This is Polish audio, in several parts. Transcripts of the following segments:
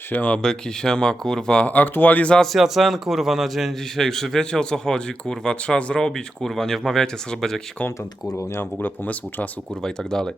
Siema byki, siema kurwa. Aktualizacja cen kurwa na dzień dzisiejszy. Wiecie o co chodzi kurwa? Trzeba zrobić kurwa. Nie wmawiajcie sobie, że będzie jakiś content kurwa. Nie mam w ogóle pomysłu, czasu kurwa i tak dalej.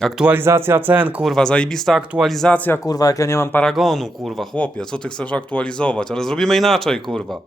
Aktualizacja cen kurwa. Zajebista aktualizacja kurwa. Jak ja nie mam paragonu kurwa. Chłopie, co ty chcesz aktualizować? Ale zrobimy inaczej kurwa.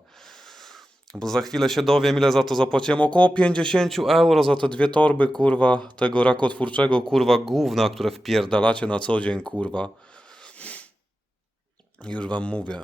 Bo za chwilę się dowiem, ile za to zapłaciłem. Około 50 euro za te dwie torby, kurwa, tego rakotwórczego, kurwa, gówna, które wpierdalacie na co dzień, kurwa. Już wam mówię.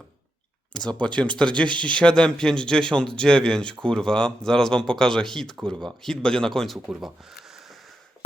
Zapłaciłem 47,59, kurwa. Zaraz wam pokażę hit, kurwa. Hit będzie na końcu, kurwa.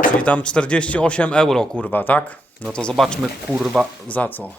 Czyli tam 48 euro, kurwa, tak? No to zobaczmy, kurwa, za co.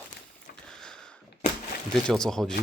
Wiecie o co chodzi?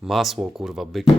Masło, kurwa, byki.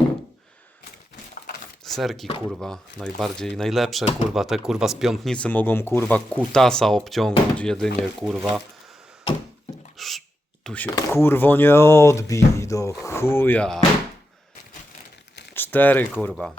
Serki, kurwa, najbardziej, najlepsze, kurwa, te kurwa z piątnicy mogą, kurwa, kutasa obciągnąć jedynie, kurwa. Tu się, kurwo, nie odbij do chuja. Cztery, kurwa.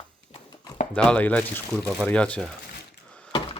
Dalej lecisz, kurwa, wariacie.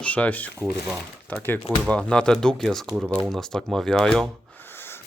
Sześć, kurwa. Takie, kurwa, na te duk jest, kurwa, u nas tak mawiają.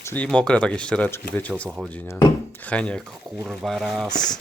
Czyli mokre takie ściereczki, wiecie o co chodzi, nie? Heniek, kurwa, raz.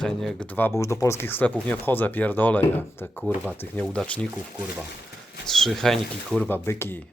Heniek 2, bo już do polskich sklepów nie wchodzę, pierdolę je. Te kurwa, tych nieudaczników, kurwa. Trzy Heniki, kurwa, byki.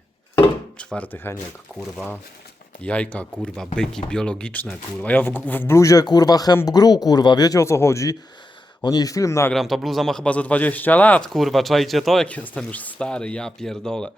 Czwarty Heniek, kurwa. Jajka, kurwa, byki, biologiczne, kurwa. Ja w, w bluzie, kurwa, hembgru, kurwa, wiecie o co chodzi? O niej film nagram, ta bluza ma chyba ze 20 lat, kurwa, czajcie to? Jak jestem już stary, ja pierdolę.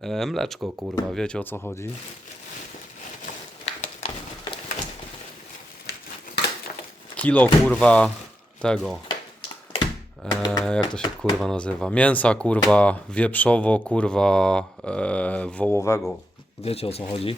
E, mleczko, kurwa, wiecie o co chodzi? kilo kurwa tego. E, jak to się kurwa nazywa? Mięsa kurwa wieprzowo kurwa e, wołowego. Wiecie o co chodzi?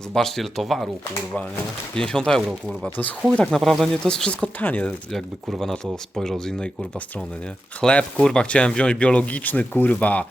Zobaczcie towaru kurwa, nie? 50 euro kurwa. To jest chuj tak naprawdę, nie? To jest wszystko tanie, jakby kurwa na to spojrzał z innej kurwa strony, nie? Chleb kurwa chciałem wziąć biologiczny kurwa.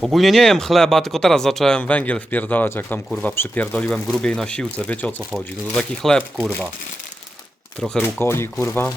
Ogólnie nie jem chleba, tylko teraz zacząłem węgiel wpierdalać, jak tam kurwa przypierdoliłem grubiej na siłce. Wiecie o co chodzi? No to taki chleb kurwa. Trochę rukoli, kurwa.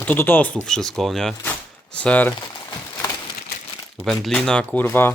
No to do tostów wszystko, nie? Ser. Wędlina, kurwa.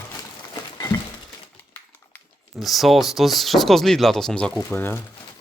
Sos, to jest wszystko z Lidla to są zakupy, nie?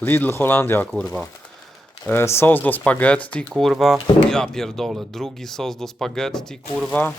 Lidl Holandia, kurwa. E, sos do spaghetti, kurwa. Ja pierdolę. Drugi sos do spaghetti, kurwa.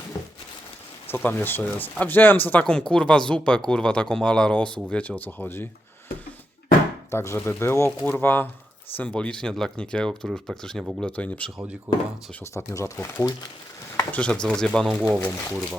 Co tam jeszcze jest? A wziąłem sobie taką, kurwa, zupę, kurwa, taką ala rosół. Wiecie o co chodzi? Tak, żeby było, kurwa. Symbolicznie dla Knikiego, który już praktycznie w ogóle tutaj nie przychodzi, kurwa. Coś ostatnio rzadko w chuj. Przyszedł z rozjebaną głową, kurwa.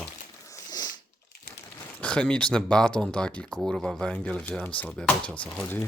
Chemiczny baton taki, kurwa, węgiel wziąłem sobie, wiecie o co chodzi.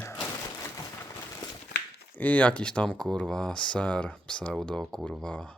I jakiś tam, kurwa, ser, pseudo, kurwa.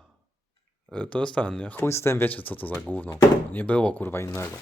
Y, To jest ten, nie? Chuj z tym, wiecie co to za gówno, kurwa. Nie było, kurwa, innego.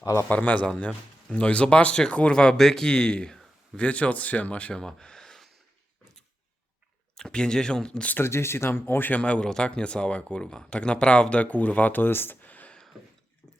Ala parmezan, nie? No i zobaczcie, kurwa, byki. Wiecie o co się ma, się ma. 50, 40 tam 8 euro, tak? Niecałe, kurwa. Tak naprawdę, kurwa, to jest.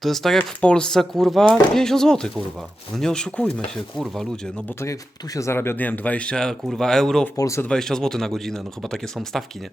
To jest tak jak w Polsce, kurwa, 50 zł, kurwa. No nie oszukujmy się, kurwa, ludzie. No bo tak jak tu się zarabia, nie wiem, 20 kurwa euro, w Polsce 20 zł na godzinę. No chyba takie są stawki, nie?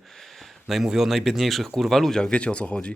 No i mówię o najbiedniejszych, kurwa, ludziach. Wiecie o co chodzi?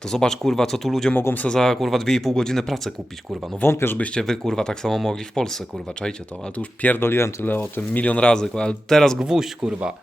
To zobacz, kurwa, co tu ludzie mogą sobie za, kurwa, 2,5 godziny pracy kupić, kurwa. No wątpię, żebyście wy, kurwa, tak samo mogli w Polsce, kurwa. Czajcie to. Ale tu już pierdoliłem tyle o tym milion razy, kurwa. Ale teraz gwóźdź, kurwa.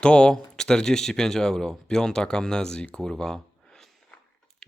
To 45 euro. Piątak amnezji, kurwa.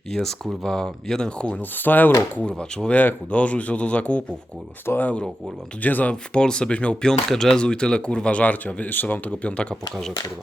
Jest kurwa jeden chuj, no 100 euro kurwa, człowieku, dorzuć to do zakupów, kurwa, 100 euro kurwa. To gdzie za, w Polsce byś miał piątkę jazzu i tyle kurwa żarcia, jeszcze wam tego piątaka pokażę kurwa.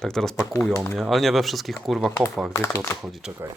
Tak teraz pakują, nie? Ale nie we wszystkich kurwa kofach, wiecie o co chodzi, czekaj.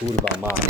Kurwa mać.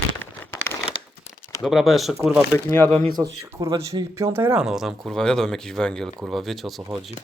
Dobra, bo jeszcze kurwa byki nie jadłem nic od kurwa dzisiaj 5 rano tam kurwa, jadłem jakiś węgiel kurwa, wiecie o co chodzi.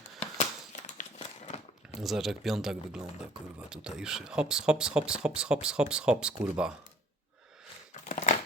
Zobacz jak piątak wygląda, kurwa, tutejszy. Hops, hops, hops, hops, hops, hops, hops, kurwa.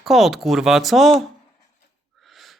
Kot, kurwa, co?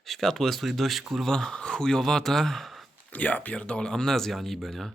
Światło jest tutaj dość, kurwa, chujowate. Ja pierdolę, amnezja niby, nie?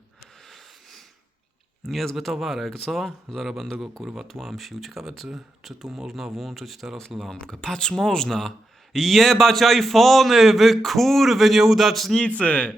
Niezły towarek, co? Zaraz będę go, kurwa, tłamsił. Ciekawe, czy, czy tu można włączyć teraz lampkę. Patrz, można! Jebać iPhony, wy kurwy nieudacznicy!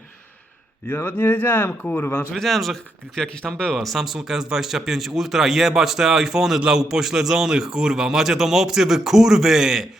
Ja nawet nie wiedziałem, kurwa. Znaczy wiedziałem, że jakiś tam była. Samsung S25 Ultra, jebać te iPhony dla upośledzonych, kurwa. Macie tą opcję, wy kurwy!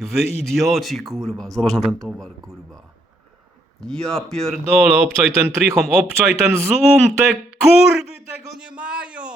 Wy idioci, kurwa. Zobacz na ten towar, kurwa. Ja pierdolę, obczaj ten trichom, obczaj ten zoom, te kurwy tego nie mają!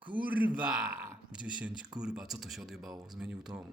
Kurwa! 10, kurwa, co to się odjebało? Zmienił tą.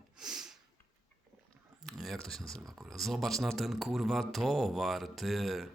Jak to się nazywa, kurwa? Zobacz na ten, kurwa, towar, ty.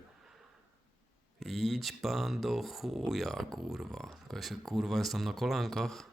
Idź pan do chuja, kurwa. Ja się, kurwa, jestem na kolankach.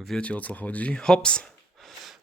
Wiecie o co chodzi? Hops!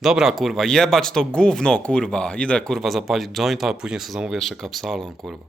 Dobra, kurwa, jebać to gówno, kurwa. Idę, kurwa, zapalić jointa, a później sobie zamówię jeszcze kapsalon, kurwa.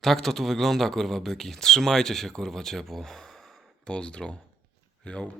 Tak to tu wygląda, kurwa, byki. Trzymajcie się, kurwa, ciepło. Pozdro. Yo.